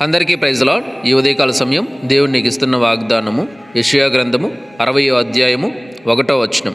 అందరికీ ప్రైజ్లో ఈ ఉదయకాల సమయం దేవుడు నీకు ఇస్తున్న వాగ్దానము యషయా గ్రంథము అరవయో అధ్యాయము ఒకటో వచనం.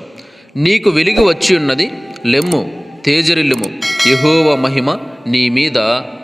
నీకు వెలుగు వచ్చి ఉన్నది లెమ్ము తేజరిల్లుము. యహోవ మహిమ నీ మీద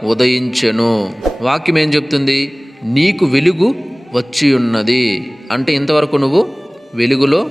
ఉదయించెను. వాక్యం ఏం చెప్తుంది? నీకు వెలుగు వచ్చి ఉన్నది. అంటే ఇంతవరకు నువ్వు వెలుగులో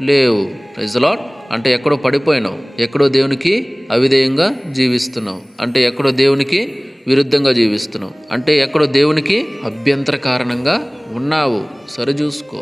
లేవు. ప్రైజ్లాడ్ అంటే ఎక్కడో పడిపోయినావు. ఎక్కడో దేవునికి అవిధేయంగా జీవిస్తున్నావు. అంటే ఎక్కడో దేవునికి విరుద్ధంగా జీవిస్తున్నావు. అంటే ఎక్కడో దేవునికి అభ్యంతర కారణంగా ఉన్నావు. సరిచూసుకో.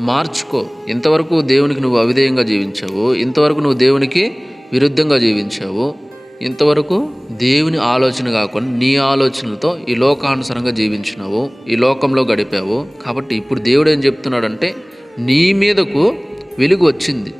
మార్చుకో. ఇంతవరకు దేవునికి నువ్వు అవిధేయంగా జీవించావు. ఇంతవరకు నువ్వు దేవునికి విరుద్ధంగా జీవించావు. ఇంతవరకు దేవుని ఆలోచన కాకుండా నీ ఆలోచనలతో ఈ లోకానుసారంగా జీవించినావు. ఈ లోకంలో గడిపావు. కాబట్టి ఇప్పుడు దేవుడు ఏం చెప్తున్నాడంటే నీ మీదకు వెలుగు వచ్చింది.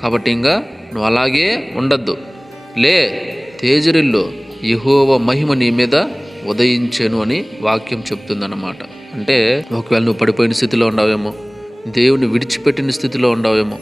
కాబట్టి ఇంకా నువ్వు అలాగే ఉండద్దు. లే తేజరిల్లో. యహోవ మహిమ నీ మీద ఉదయించాను అని వాక్యం చెప్తుందన్నమాట. అంటే ఒకవేళ నువ్వు పడిపోయిన స్థితిలో ఉండవేమో దేవుని విడిచిపెట్టిన స్థితిలో ఉండవేమో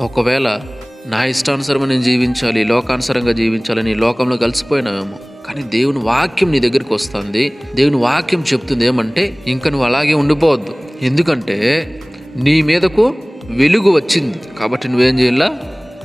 ఒకవేళ నా ఇష్టానుసారం నేను జీవించాలి లోకానుసారంగా జీవించాలని లోకంలో కలిసిపోయినావేమో కానీ దేవుని వాక్యం నీ దగ్గరికి వస్తుంది దేవుని వాక్యం చెప్తుంది ఏమంటే ఇంకా నువ్వు అలాగే ఉండిపోవద్దు. ఎందుకంటే నీ మీదకు వెలుగు వచ్చింది. కాబట్టి నువ్వేం చేయాలా?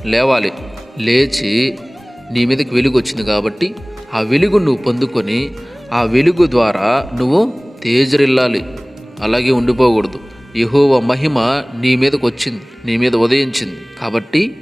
లేవాలి. లేచి నీ మీదకి వెలుగు వచ్చింది కాబట్టి ఆ వెలుగు నువ్వు పొందుకొని ఆ వెలుగు ద్వారా నువ్వు తేజరిల్లాలి. అలాగే ఉండిపోకూడదు. యహోవ మహిమ నీ మీదకు వచ్చింది. నీ మీద ఉదయించింది. కాబట్టి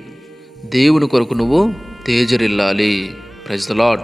దేవుని కొరకు నువ్వు తేజరిల్లాలి. ప్రైజ్ ద లాడ్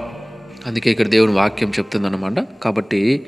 అందుకే ఇక్కడ దేవుని వాక్యం చెప్తుందన్నమాట. కాబట్టి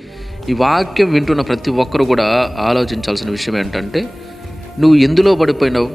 ఈ వాక్యం వింటున్న ప్రతి ఒక్కరు కూడా ఆలోచించాల్సిన విషయం ఏంటంటే నువ్వు ఎందులో పడిపోయినావు?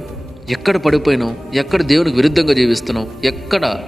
ఎక్కడ పడిపోయినావు? ఎక్కడ దేవునికి విరుద్ధంగా జీవిస్తున్నావు? ఎక్కడ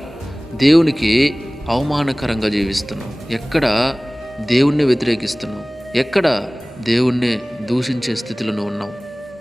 దేవునికి అవమానకరంగా జీవిస్తున్నావు. ఎక్కడ దేవుణ్ణి వ్యతిరేకిస్తున్నావు. ఎక్కడ దేవుణ్ణి దూషించే స్థితిలో నువ్వు ఉన్నావు.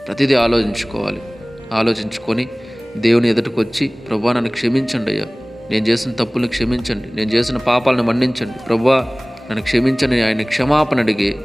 ప్రతిదీ ఆలోచించుకోవాలి. ఆలోచించుకొని దేవుని ఎదుటికి వచ్చి ప్రభా నన్ను క్షమించండి అయ్యా. నేను చేసిన తప్పులను క్షమించండి. నేను చేసిన పాపాలను మన్నించండి. ప్రభా నన్ను క్షమించండి. ఆయన క్షమాపణ అడిగి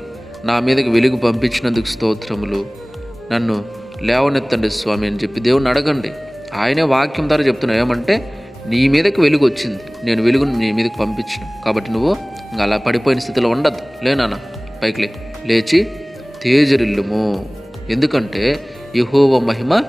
నా మీదకి వెలుగు పంపించినందుకు స్తోత్రములు. నన్ను లేవనెత్తండి స్వామి అని చెప్పి దేవుని అడగండి. ఆయనే వాక్యం ద్వారా చెప్తున్నా ఏమంటే నీ మీదకి వెలుగు వచ్చింది నేను వెలుగును నీ మీదకి పంపించిన. కాబట్టి నువ్వు ఇంకా అలా పడిపోయిన స్థితిలో ఉండద్దు. లేనాన్న పైకి లే. లేచి తేజరిల్లుము. ఎందుకంటే యహోవ మహిమ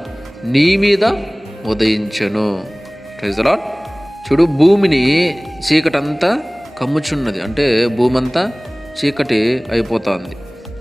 నీ మీద ఉదయించను. ప్రైజలాడ్ చూడు భూమిని చీకటంతా కమ్ముచున్నది. అంటే భూమి అంతా చీకటి అయిపోతుంది.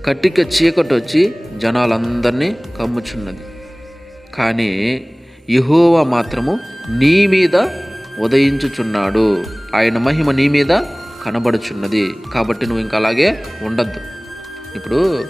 కట్టిక చీకటి వచ్చి జనాలందరినీ కమ్ముచున్నది. కానీ యహోవా మాత్రము నీ మీద ఉదయించుచున్నాడు. ఆయన మహిమ నీ మీద కనబడుచున్నది. కాబట్టి నువ్వు ఇంకా అలాగే ఉండద్దు. ఇప్పుడు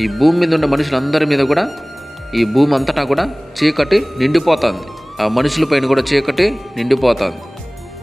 ఈ భూమి మీద ఉన్న మనుషులందరి మీద కూడా ఈ భూమి అంతటా కూడా చీకటి నిండిపోతుంది. ఆ మనుషులపైన కూడా చీకటి నిండిపోతుంది.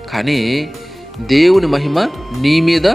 కానీ దేవుని మహిమ నీ మీద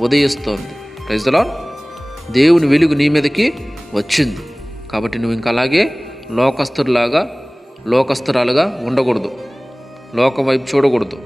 ఉదయిస్తోంది. ప్రజలో దేవుని వెలుగు నీ మీదకి వచ్చింది. కాబట్టి నువ్వు ఇంకా అలాగే లోకస్తులాగా లోకస్తురాలుగా ఉండకూడదు. లోకం వైపు చూడకూడదు.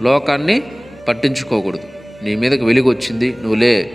లోకాన్ని పట్టించుకోకూడదు. నీ మీదకి వెలుగు వచ్చింది నువ్వు లే.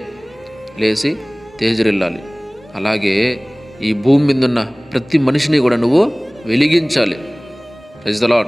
లేచి తేజరిల్లాలి. అలాగే ఈ భూమి మీద ఉన్న ప్రతి మనిషిని కూడా నువ్వు వెలిగించాలి. ప్రజ ద లాడ్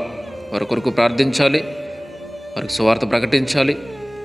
వారి కొరకు ప్రార్థించాలి. వారికి సువార్త ప్రకటించాలి.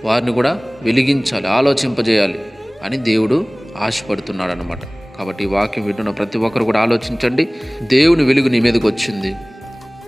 వారిని కూడా వెలిగించాలి. ఆలోచింపజేయాలి అని దేవుడు ఆశపడుతున్నాడు అనమాట కాబట్టి ఈ వాక్యం వింటున్న ప్రతి ఒక్కరు కూడా ఆలోచించండి. దేవుని వెలుగు నీ మీదకి వచ్చింది.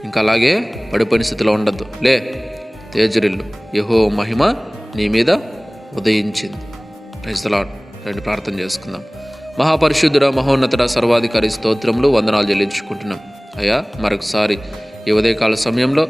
ఇంకా అలాగే పడిపోయిన స్థితిలో ఉండద్దు. లే తేజరిల్లు. యహో మహిమ నీ మీద ఉదయించింది. ప్రైజ్ రెండు ప్రార్థన చేసుకుందాం. మహాపరిశుద్ధుడ మహోన్నతుడ సర్వాధికారి స్తోత్రములు వందనాలు చెల్లించుకుంటున్నాం. అయ్యా మరొకసారి ఈ ఉదయకాల సమయంలో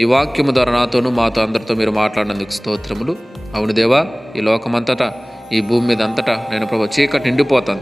ఈ వాక్యము ద్వారా నాతోనూ మాతో అందరితో మీరు మాట్లాడినందుకు స్తోత్రములు. అవును దేవా ఈ లోకమంతటా ఈ భూమి మీద అంతటా నేను ప్రభు చీకటి నిండిపోతాను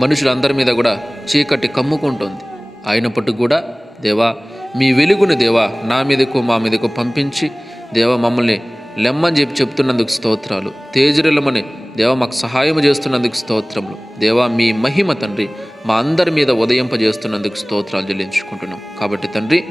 మనుషులందరి మీద కూడా చీకటి కమ్ముకుంటుంది. అయినప్పటికీ కూడా దేవా మీ వెలుగుని దేవా నా మీదకు మా మీదకు పంపించి దేవా మమ్మల్ని లెమ్మని చెప్పి చెప్తున్నందుకు స్తోత్రాలు. తేజరిల్లమని దేవా మాకు సహాయం చేస్తున్నందుకు స్తోత్రములు. దేవా మీ మహిమ తండ్రి మా అందరి మీద ఉదయింపజేస్తున్నందుకు స్తోత్రాలు చెల్లించుకుంటున్నాం. కాబట్టి తండ్రి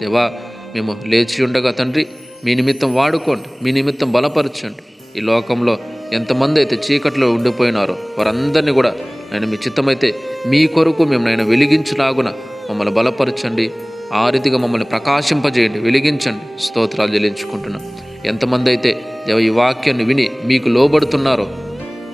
దేవా మేము లేచి ఉండగా తండ్రి మీ నిమిత్తం వాడుకోండి మీ నిమిత్తం బలపరచండి. ఈ లోకంలో ఎంతమంది అయితే చీకట్లో ఉండిపోయినారో వారందరినీ కూడా నేను మీ చిత్తమైతే మీ కొరకు మేము నేను వెలిగించులాగున మమ్మల్ని బలపరచండి. ఆ రీతిగా మమ్మల్ని ప్రకాశింపజేయండి వెలిగించండి. స్తోత్రాలు చెల్లించుకుంటున్నాం. ఎంతమంది అయితే దేవ ఈ వాక్యాన్ని విని మీకు లోబడుతున్నారో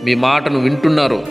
మీ మాటను వింటున్నారో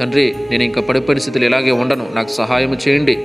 తండ్రి నేను ఇంకా పడి పరిస్థితులు ఇలాగే ఉండను. నాకు సహాయం చేయండి.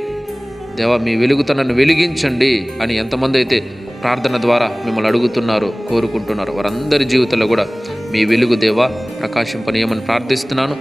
దేవా మీ వెలుగుతనను వెలిగించండి అని ఎంతమంది అయితే ప్రార్థన ద్వారా మిమ్మల్ని అడుగుతున్నారో కోరుకుంటున్నారు వారందరి జీవితంలో కూడా మీ వెలుగు దేవా ప్రకాశింపనీయమని ప్రార్థిస్తున్నాను.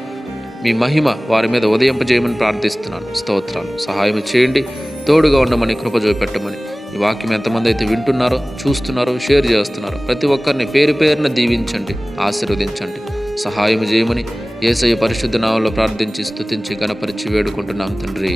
మీ మహిమ వారి మీద ఉదయింపజేయమని ప్రార్థిస్తున్నాను. స్తోత్రాలు. సహాయం చేయండి. తోడుగా ఉండమని కృప చూపెట్టమని. ఈ వాక్యం ఎంతమంది అయితే వింటున్నారో చూస్తున్నారో షేర్ చేస్తున్నారో ప్రతి ఒక్కరిని పేరు పేరున దీవించండి ఆశీర్వదించండి. సహాయం చేయమని ఏసయ్య పరిశుద్ధ నామంలో ప్రార్థించి స్థుతించి గణపరిచి వేడుకుంటున్నాం తండ్రి.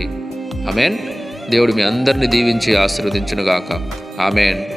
ఆమెన్. దేవుడు మీ అందరిని దీవించి ఆశీర్వదించునుగాక. ఆమెన్.